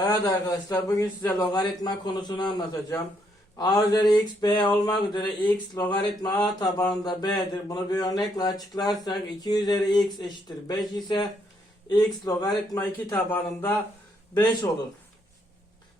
Evet arkadaşlar bugün size logaritma konusunu anlatacağım. A üzeri x b olmak üzere x logaritma a tabanında b'dir. Bunu bir örnekle açıklarsak 2 üzeri x eşittir 5 ise x logaritma 2 tabanında 5 olur.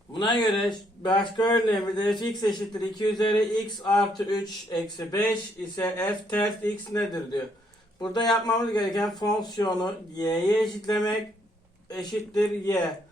Buna göre başka örneğimizde fx eşittir 2 üzeri x artı 3 eksi 5 ise f ters x nedir diyor. Burada yapmamız gereken fonksiyonu y'ye eşitlemek eşittir y.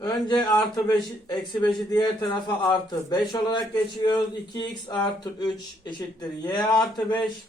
Önce artı 5, eksi 5'i diğer tarafa artı 5 olarak geçiriyoruz. 2x artı 3 eşittir y artı 5.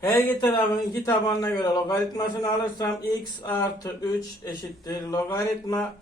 Her iki tarafın iki tabanına göre logaritmasını alırsam x artı 3 eşittir. Logaritma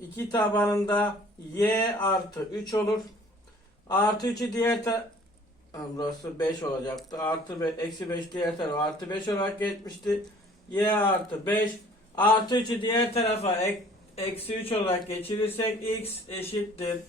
iki tabanında y artı 3 olur. Artı 3'ü diğer ta burası 5 olacaktı. Artı be, eksi 5 diğer tarafa artı 5 olarak geçmişti. y artı 5 artı 3'ü diğer tarafa ek, eksi 3 olarak geçirirsek x eşittir.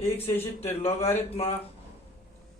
x eşittir logaritma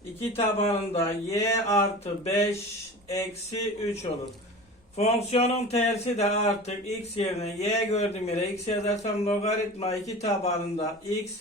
2 tabanında y artı 5 eksi 3 olur. Fonksiyonun tersi de artık x yerine y gördüğüm yere x yazarsam logaritma 2 tabanında x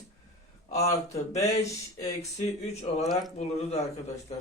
artı 5 eksi 3 olarak buluruz arkadaşlar.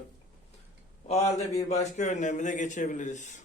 O halde bir başka örneğimize geçebiliriz.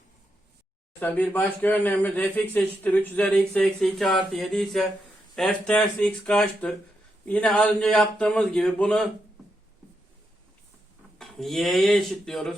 Arkadaşlar bir başka örneğimiz fx eşittir 3 üzeri x eksi 2 artı 7 ise f ters x kaçtır? Yine az önce yaptığımız gibi bunu y'ye eşitliyoruz.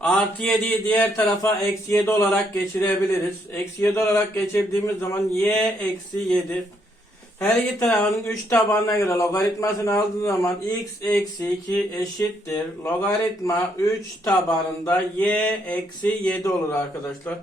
Artı 7'yi diğer tarafa eksi 7 olarak geçirebiliriz. Eksi 7 olarak geçirdiğimiz zaman y eksi 7. Her iki tarafının 3 tabanına göre logaritmasını aldığımız zaman x eksi 2 eşittir. Logaritma 3 tabanında y eksi 7 olur arkadaşlar.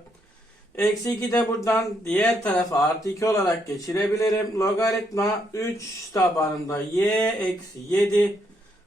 Eksi 2 de buradan diğer tarafa artı 2 olarak geçirebilirim. Logaritma 3 tabanında y eksi 7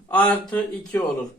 artı 2 olur.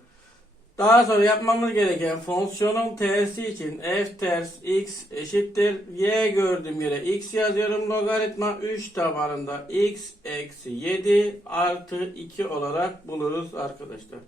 Daha sonra yapmamız gereken fonksiyonun tersi için f ters x eşittir. y gördüğüm yere x yazıyorum. Logaritma 3 tabanında x eksi 7 artı 2 olarak buluruz arkadaşlar.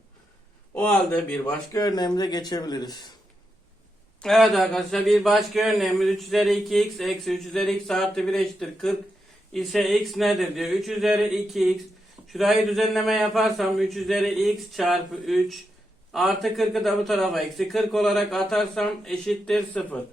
O halde bir başka örneğimize geçebiliriz. Evet arkadaşlar bir başka örneğimiz 3 üzeri 2x eksi 3 üzeri x artı 1 eşittir 40 ise x nedir diyor. 3 üzeri 2x şurayı düzenleme yaparsam 3 üzeri x çarpı 3 artı 40'ı da bu tarafa eksi 40 olarak atarsam eşittir 0.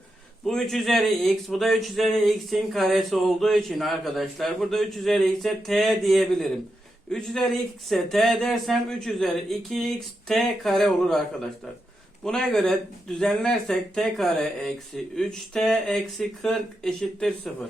Bu 3 üzeri x bu da 3 üzeri x'in karesi olduğu için arkadaşlar burada 3 üzeri x'e t diyebilirim. 3 üzeri x'e t dersem 3 üzeri 2x t kare olur arkadaşlar. Buna göre düzenlersek t kare eksi 3t eksi 40 eşittir 0.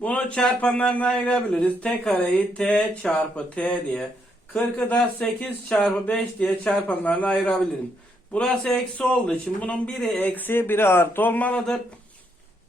Bunu çarpanlarına ayırabiliriz. t kareyi t çarpı t diye. 40'ı da 8 çarpı 5 diye çarpanlarına ayırabilirim. Burası eksi olduğu için bunun biri eksi biri artı olmalıdır.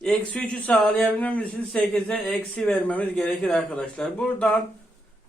Eksi 3'ü sağlayabilmemiz için 8'e eksi vermemiz gerekir arkadaşlar. Buradan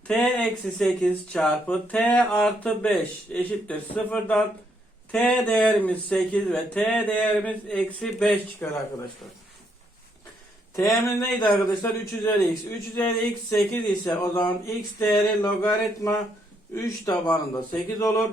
t eksi 8 çarpı t artı 5 eşittir 0'dan t değerimiz 8 ve t değerimiz eksi 5 çıkar arkadaşlar. T'miz neydi arkadaşlar? 3 üzeri x. 3 üzeri x 8 ise o zaman x değeri logaritma 3 tabanında 8 olur.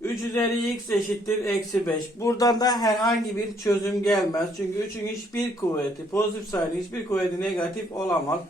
3 üzeri x eşittir eksi 5. Buradan da herhangi bir çözüm gelmez. Çünkü 3'ün hiçbir kuvveti, pozitif sayının hiçbir kuvveti negatif olamaz.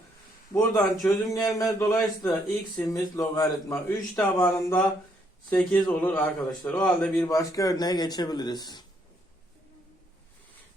Buradan çözüm gelmez. Dolayısıyla x'imiz logaritma 3 tabanında 8 olur arkadaşlar. O halde bir başka örneğe geçebiliriz.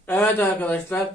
Evet arkadaşlar.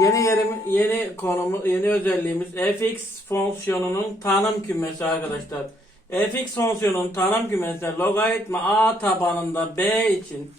Yeni yerim, yeni konumu, yeni özelliğimiz fx fonksiyonunun tanım kümesi arkadaşlar. fx fonksiyonunun tanım kümesi logaritma a tabanında b için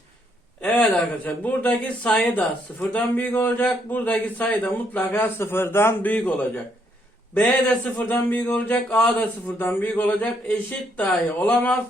Evet arkadaşlar buradaki sayı da sıfırdan büyük olacak. Buradaki sayı da mutlaka sıfırdan büyük olacak. B de sıfırdan büyük olacak. A da sıfırdan büyük olacak. Eşit dahi olamaz.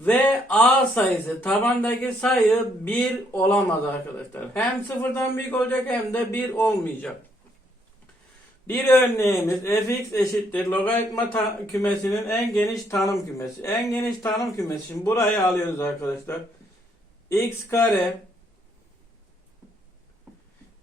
Ve A sayısı tabandaki sayı 1 olamaz arkadaşlar. Hem sıfırdan büyük olacak hem de 1 olmayacak. Bir örneğimiz fx eşittir logaritma kümesinin en geniş tanım kümesi. En geniş tanım kümesi. Şimdi burayı alıyoruz arkadaşlar. x kare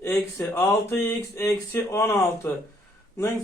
eksi 6x eksi 16 'nın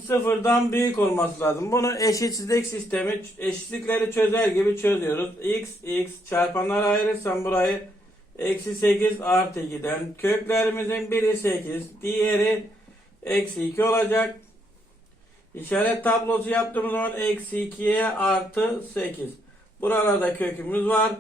sıfırdan büyük olması lazım. Bunu eşitsizlik sistemi eşitlikleri çözer gibi çözüyoruz. x x çarpanlara ayırırsam burayı Eksi 8 artı 2'den. Köklerimizin biri 8. Diğeri eksi 2 olacak. İşaret tablosu yaptığımız zaman eksi 2'ye artı 8. Buralarda kökümüz var.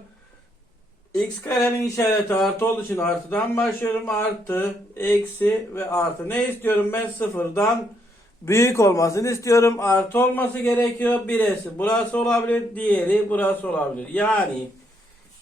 X karenin işareti artı olduğu için artıdan başlıyorum. Artı, eksi ve artı. Ne istiyorum ben? Sıfırdan büyük olmasını istiyorum. Artı olması gerekiyor. Birisi burası olabilir. Diğeri burası olabilir. Yani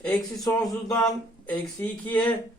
eksi sonsuzdan eksi 2'ye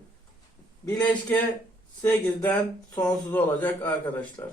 bileşke 8'den sonsuz olacak arkadaşlar.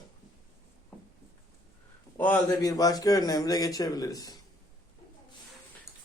O halde bir başka örneğimize geçebiliriz.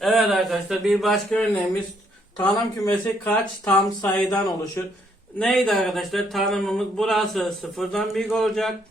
Evet arkadaşlar bir başka örneğimiz tanım kümesi kaç tam sayıdan oluşur? Neydi arkadaşlar? Tanımımız burası sıfırdan büyük olacak.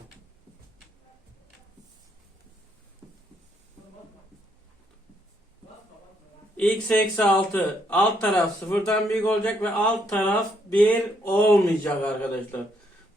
X eksi 6 alt taraf sıfırdan büyük olacak ve alt taraf 1 olmayacak arkadaşlar.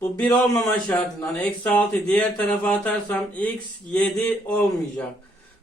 Bu 1 olmama şartından eksi 6 diğer tarafa atarsam x 7 olmayacak.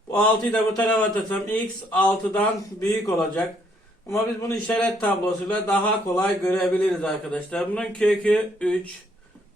Bu 6'yı da bu tarafa atarsam x 6'dan büyük olacak. Ama biz bunu işaret tablosuyla daha kolay görebiliriz arkadaşlar. Bunun kökü 3.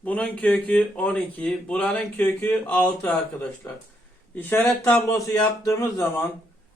Bunun kökü 12. Buranın kökü 6 arkadaşlar. İşaret tablosu yaptığımız zaman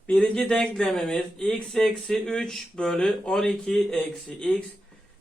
birinci denklemimiz x eksi 3 bölü 12 eksi x.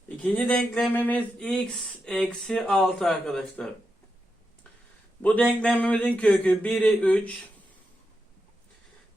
İkinci denklemimiz x eksi 6 arkadaşlar. Bu denklemimizin kökü biri 3.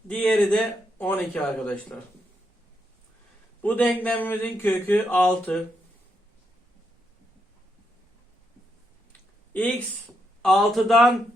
Diğeri de 12 arkadaşlar. Bu denklemimizin kökü 6. X 6'dan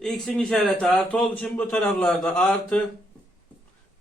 x'in işareti artı olduğu için bu taraflarda artı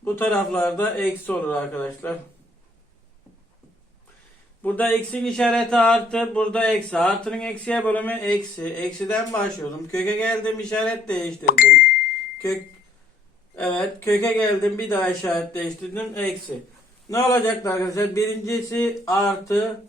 bu taraflarda eksi olur arkadaşlar. Burada x'in işareti artı, burada eksi. Artının eksiye bölümü eksi. Eksiden başlıyorum. Köke geldim, işaret değiştirdim. Kök Evet, köke geldim, bir daha işaret değiştirdim, eksi. Ne olacaktı arkadaşlar? Birincisi artı,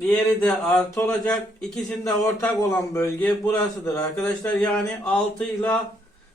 diğeri de artı olacak. İkisinde ortak olan bölge burasıdır arkadaşlar. Yani 6 ile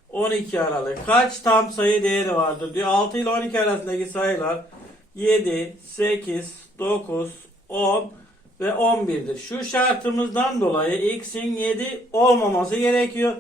12 aralık. Kaç tam sayı değeri vardır diyor. 6 ile 12 arasındaki sayılar 7, 8, 9, 10 ve 11'dir. Şu şartımızdan dolayı x'in 7 olmaması gerekiyor.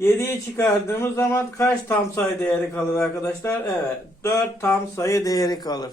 7'yi çıkardığımız zaman kaç tam sayı değeri kalır arkadaşlar? Evet 4 tam sayı değeri kalır.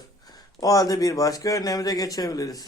O halde bir başka örneğimize geçebiliriz.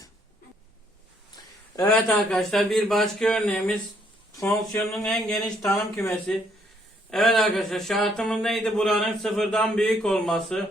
Evet arkadaşlar bir başka örneğimiz fonksiyonun en geniş tanım kümesi. Evet arkadaşlar şartımız neydi? Buranın sıfırdan büyük olması.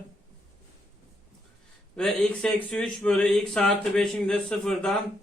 Ve x eksi 3 bölü x artı 5'in de sıfırdan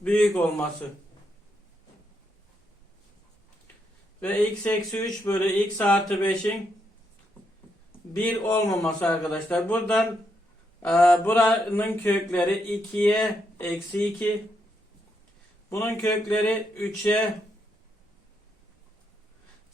büyük olması. Ve x eksi 3 bölü x artı 5'in 1 olmaması arkadaşlar. Buradan e, buranın kökleri 2'ye eksi 2. Bunun kökleri 3'e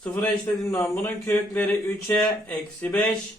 sıfıra eşlediğim zaman bunun kökleri 3'e eksi 5.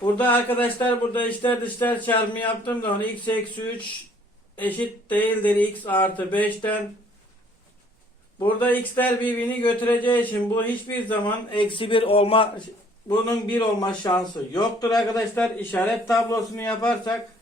Burada arkadaşlar burada içler dışlar çarpımı yaptığım zaman x eksi 3 eşit değildir x artı 5'ten. Burada x'ler birbirini götüreceği için bu hiçbir zaman eksi 1 olma bunun 1 olma şansı yoktur arkadaşlar. İşaret tablosunu yaparsak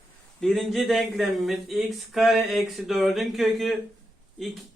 birinci denklemimiz x kare eksi 4'ün kökü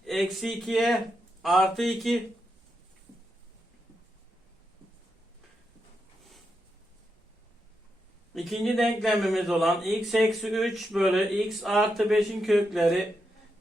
eksi 2'ye artı 2 İkinci denklemimiz olan x eksi 3 bölü x artı 5'in kökleri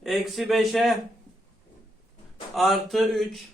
eksi 5'e artı 3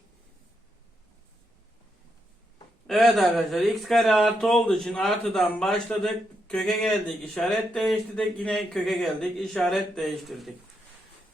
Evet arkadaşlar x kare artı olduğu için artıdan başladık. Köke geldik işaret değiştirdik. Yine köke geldik işaret değiştirdik.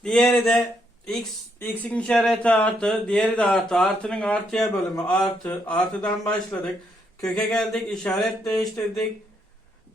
Diğeri de x x'in işareti artı diğeri de artı artının artıya bölümü artı artıdan başladık. Köke geldik işaret değiştirdik.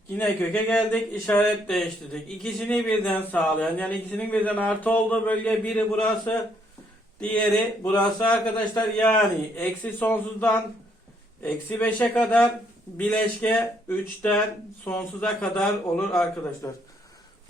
Yine köke geldik, işaret değiştirdik. İkisini birden sağlayan, yani ikisinin birden artı olduğu bölge biri burası, diğeri burası arkadaşlar. Yani eksi sonsuzdan eksi 5'e kadar bileşke 3'ten sonsuza kadar olur arkadaşlar.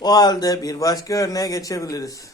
O halde bir başka örneğe geçebiliriz.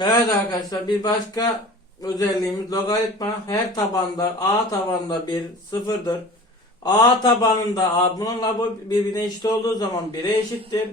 Evet arkadaşlar bir başka özelliğimiz logaritma her tabanda a tabanda bir sıfırdır. A tabanında A bununla bu birbirine eşit olduğu zaman 1'e eşittir.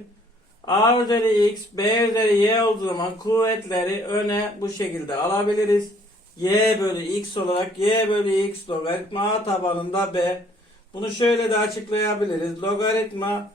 A üzeri x, B üzeri y olduğu zaman kuvvetleri öne bu şekilde alabiliriz. Y bölü x olarak y bölü x logaritma A tabanında B. Bunu şöyle de açıklayabiliriz. Logaritma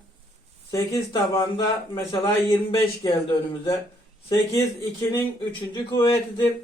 8 tabanda mesela 25 geldi önümüze. 8 2'nin 3. kuvvetidir.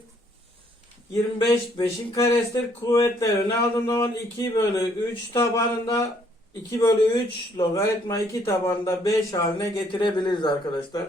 25 5'in karesidir. Kuvvetler öne aldığım zaman 2 bölü 3 tabanında 2 bölü 3 logaritma 2 tabanında 5 haline getirebiliriz arkadaşlar.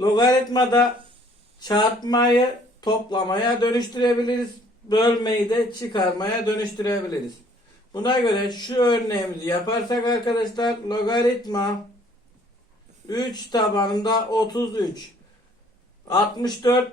Logaritmada çarpmayı toplamaya dönüştürebiliriz. Bölmeyi de çıkarmaya dönüştürebiliriz. Buna göre şu örneğimizi yaparsak arkadaşlar logaritma 3 tabanında 33 64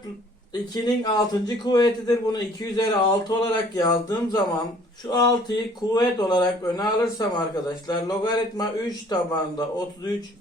2'nin 6. kuvvetidir. Bunu 2 üzeri 6 olarak yazdığım zaman şu 6'yı kuvvet olarak öne alırsam arkadaşlar logaritma 3 tabanında 33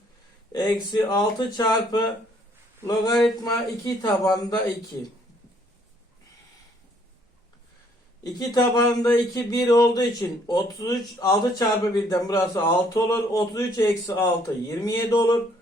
eksi 6 çarpı logaritma 2 tabanında 2. 2 tabanında 2 1 olduğu için 33 6 çarpı 1'den burası 6 olur. 33 eksi 6 27 olur.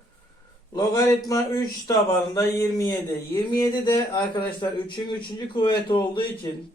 Logaritma 3 tabanında 27. 27 de arkadaşlar 3'ün 3. kuvveti olduğu için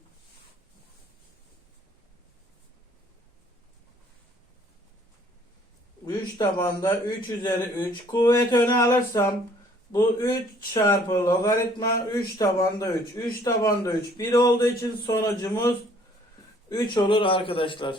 Üç tabanda 3 üzeri 3 kuvvet öne alırsam bu 3 çarpı logaritma 3 tabanda 3. 3 tabanda 3 1 olduğu için sonucumuz 3 olur arkadaşlar.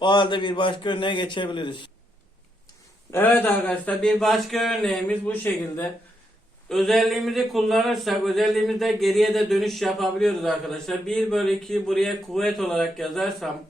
O halde bir başka örneğe geçebiliriz. Evet arkadaşlar bir başka örneğimiz bu şekilde. Özelliğimizi kullanırsak özelliğimizde geriye de dönüş yapabiliyoruz arkadaşlar. 1 bölü 2 buraya kuvvet olarak yazarsam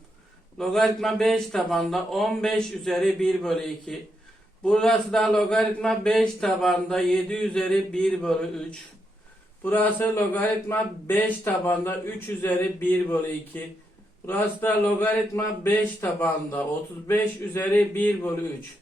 logaritma 5 tabanda 15 üzeri 1 bölü 2. Burası da logaritma 5 tabanda 7 üzeri 1 bölü 3. Burası logaritma 5 tabanda 3 üzeri 1 bölü 2. Burası da logaritma 5 tabanda 35 üzeri 1 bölü 3.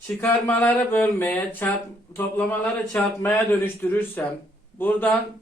Çıkarmaları bölmeye, çarp, toplamaları çarpmaya dönüştürürsem buradan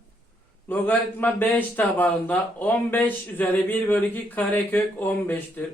logaritma 5 tabanında 15 üzeri 1 bölü 2 karekök 15'tir.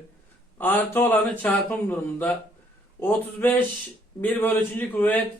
Artı olanı çarpım durumunda 35 1 bölü 3. kuvvet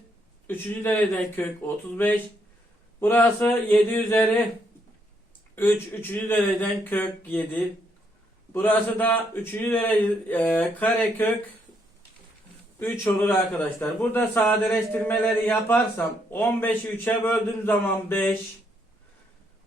3. dereceden kök 35. Burası 7 üzeri 3 3. dereceden kök 7. Burası da 3. derece e, karekök 3 olur arkadaşlar. Burada sadeleştirmeleri yaparsam 15'i 3'e böldüğüm zaman 5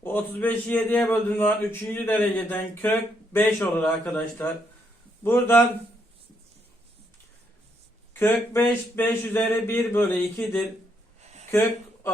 35'i 7'ye böldüğüm zaman 3. dereceden kök 5 olur arkadaşlar. Buradan kök 5 5 üzeri 1 bölü 2'dir. Kök e,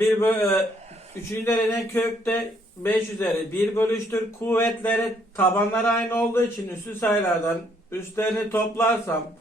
1 bölü 3. dereceden kök de 5 üzeri 1 bölü 3'tür. Kuvvetleri tabanları aynı olduğu için üstü sayılardan üstlerini toplarsam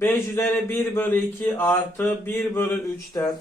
5 üzeri 1 bölü 2 artı 1 bölü 3'ten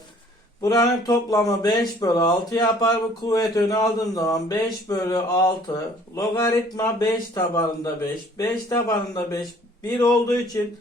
buranın toplamı 5 bölü 6 yapar. Bu kuvvet öne aldığım zaman 5 bölü 6 logaritma 5 tabanında 5 5 tabanında 5 1 olduğu için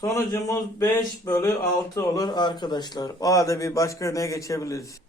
sonucumuz 5 bölü 6 olur arkadaşlar. O halde bir başka örneğe geçebiliriz.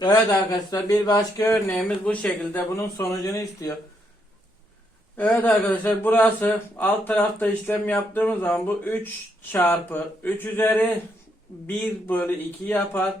Evet arkadaşlar bir başka örneğimiz bu şekilde bunun sonucunu istiyor. Evet arkadaşlar burası alt tarafta işlem yaptığımız zaman bu 3 çarpı 3 üzeri 1 bölü 2 yapar.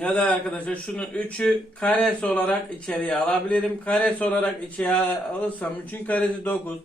Ya da arkadaşlar şunu 3'ü karesi olarak içeriye alabilirim. Karesi olarak içeriye alırsam 3'ün karesi 9.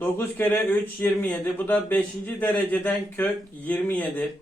9 kere 3 27. Bu da 5. dereceden kök 27.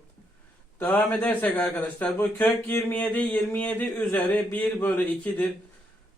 Devam edersek arkadaşlar bu kök 27 27 üzeri 1 bölü 2'dir.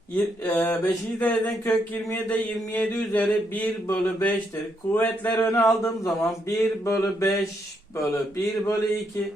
5. dereceden kök 27 27 üzeri 1 bölü 5'tir. Kuvvetler öne aldığım zaman 1 bölü 5 bölü 1 bölü 2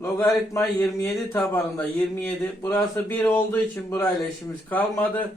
logaritma 27 tabanında 27. Burası 1 olduğu için burayla işimiz kalmadı.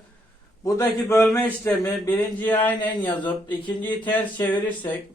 Buradaki bölme işlemi birinciyi aynen yazıp ikinciyi ters çevirirsek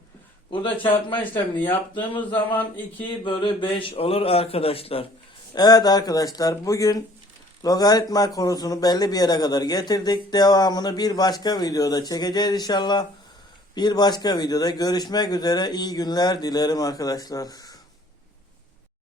burada çarpma işlemini yaptığımız zaman 2 bölü 5 olur arkadaşlar. Evet arkadaşlar bugün Logaritma konusunu belli bir yere kadar getirdik. Devamını bir başka videoda çekeceğiz inşallah. Bir başka videoda görüşmek üzere. İyi günler dilerim arkadaşlar.